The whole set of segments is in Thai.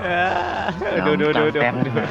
เออดูดูดูดูจำแป๊บนึดูงนะ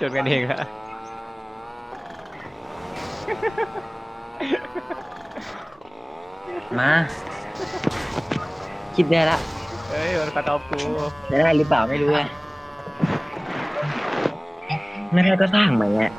จนกันเองละมา คิดได้ละเฮ้ยมันคัดออฟกูจะได้หรือเปล่าไม่รู้อะไม่ได้ก็สร้างใหม่อะ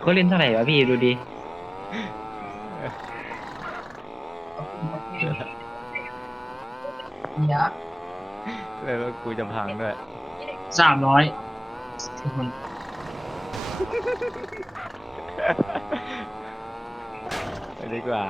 เขาเล่นเท่าไหร่วะพี่ดูดิ เลยว่ากูจะพังด้วย สามร้อยไปดีกว่า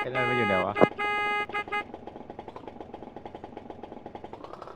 ไอ้นั่นมันอยู่ไหนวะ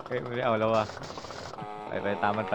เฮ้ยมันไม่เอาแล้วอะไปไปตามมันไป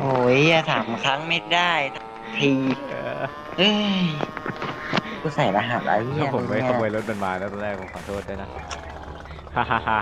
โอ้ยอะสามครั้งไม่ได้สักทีเออเอ้ยกูใส่รหัสอะไรเนี่ถ้ายผมไม่เนี่ยขโมยรถมันมาแล้วตอนแรกผมขอโทษด้วยนะฮ่าฮ่าฮ่า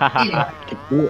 ฮ่าฮ่าฮ่าตะกี้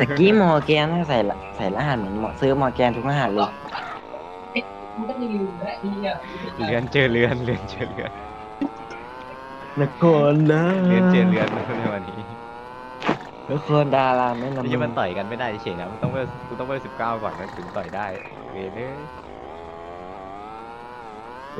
ตะกี้มอร์แกนใส่ละใส่รหัสเหมือนหมอซื้อมอร์แกนทุกรหัสเลยเรือนเจอเรือนเรือนเจอเรือนนครนะเรือนเจอเรือนในวันนี้ นครดาราไม่ละที่มันต่อยกันไม่ได้เฉยๆนะมันต้องเวลกูต้องเวลสิบเก้าก่อนมันถึงต่อยได้เวยเลย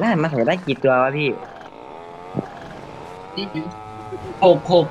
รหัสมาใส่ได้กี่ตัววะพี่หกหก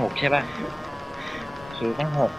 หกใช่ป่ะคือตั้งหก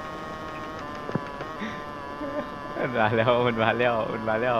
มันมาแล้วมันมาแล้วมันมาแล้ว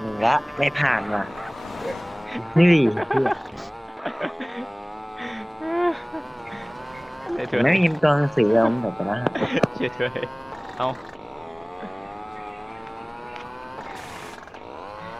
หนึ่งละไม่ผ่านว่ะนี่พี่ ช่วยด้วยไม่มีตัวหนังสือแล้วมันแบบรหัสช่วยด้วยเอา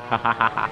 ฮ่าฮ่าฮ่าฮ่า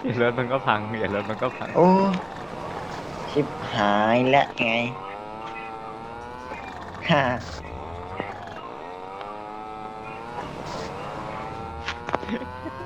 เดี๋ยวรถมันก็พังเดี๋ยวรถมันก็พังโอ้ชิบหายและไงฮ่า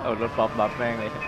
เอารถป๊อปบัฟแม่งเลย เอ๊ะ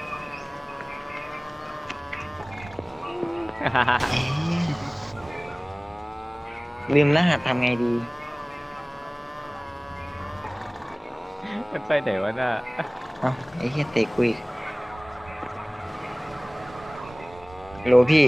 ลืมรหัสทำไงดี มันไปไหนวะน่ะเอ้าไอ้เหี้ยเตะกุยโหลพี่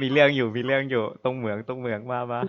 มีเรื่องอยู่มีเรื่องอยู่ตรงเหมืองตรงเหมืองมามา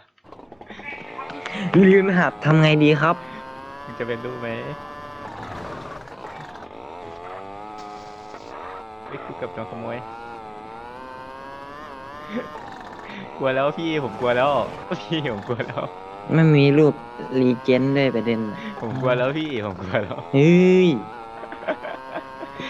ลืมรหัสทำไงดีครับ มึงจะเป็นรู้ไหมไอ้ยกูเกับโดนขโมย กลัวแล้วพี่ผมกลัวแล้วพี่ผมกลัวแล้ว ไม่มีรูปรีเจนด้วยประเด็นน่ะผมกลัวแล้วพี่ผมกลัวแล้วเฮ้ย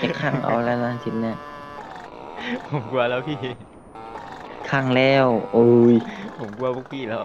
จะข้างเอาแล้วนะทีเนี้ยผมกลัวแล้วพี่ข้างแล้ว โอ้ยผมกลัวพวกพี่แล้ว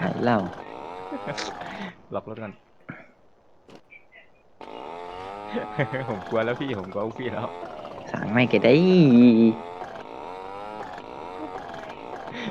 หายแล้วล็อกรถกันผมกลัวแล้วพี่ผมกลัวพวกพี่แล้ว สั่งไม่ก็ได้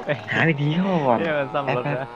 เอ้ยหาวิธีก่อนเนี่ยมันซ่อมรถแป๊บนะ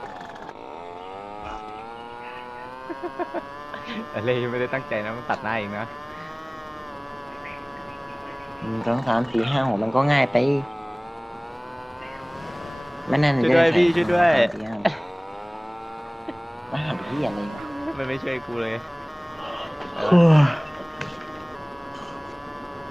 อะไรไม่ได้ตั้งใจนะมันตัดหน้าเองนะหนึ่งสองสามสี่ห้าหกมันก็ง่ายไปมันนั่นช่วยด้วยพี่ช่วยด้วยรหัสที่อะไรวะมันไม่ช่วยกูเลยเออ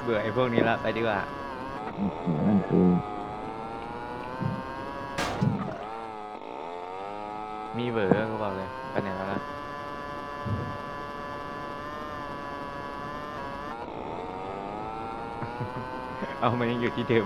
เบื่อไอ้พวกนี้ละไปดีกว่ามันคือ มีเบอร์ก็บอกเลยไปไหนแล้วล่ะ เอามันยังอยู่ที่เดิม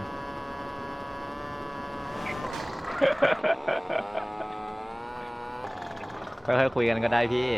ค่อยๆคุยกันก็ได้พี่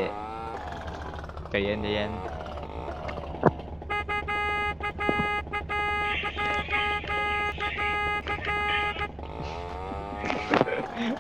ใจเย็นใจเย็น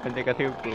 มันจะกระทืบกู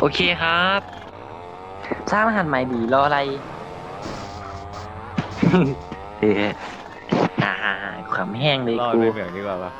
โอเคครับ สร้างรหัสใหม่ดีรออะไร เอออ่าขำแห้งเลยรอดกูไปเหมืองดีกว่าปะ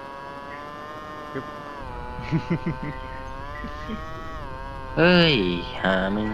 เฮ้ย หามึง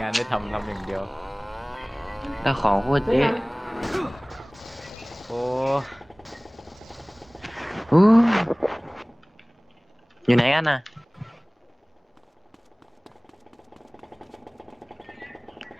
งานได้ทำทำอย่างเดียว แล้วของโคตรเยอะโอ้อู้อยู่ไหนกันน่ะ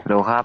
โหลครับ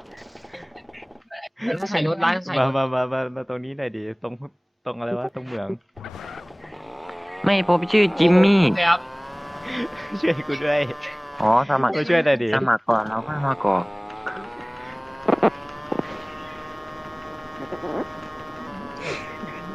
ร้านใส่รถร้านใส่รมาถมามามามาตรงนี้หน่อยดิตรงตรงอะไรวะตรงเหมือง ไม่ผมชื่อจิมมี่โอเคครับช่วยกูด้วยอ๋อสมัครมาช่วยหน่อยดิสมัครก่อนแล้วค่อยมาก่อน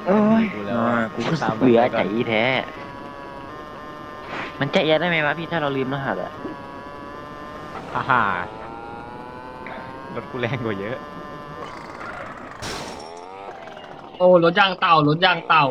โอ้ยกูแล้วอ่าอะกูก็ตามเหลือไปใจก่นแท้ มันจะแย่ได้ไหมวะพี่ถ้าเราลืมรหัสอะฮ่าฮ่าร ถกูแรงกว่าเยอะ โอ้รถยางเต่ารถยางเต่า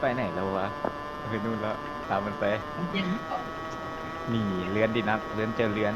ไปไหนแล้ววะไปนู่นแล้วตามมันไป นี่เลื้อนดินักเลื้อนเจอเลื้อน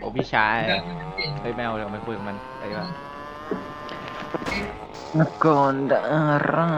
โอ้พี่ชายเฮ้ยแมวเดี๋ยวไม่คุยกับมันไปดีกว่าก่อนดารา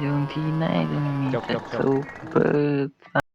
อยู่ที่ไหนก็มีแต่ซูเปอร์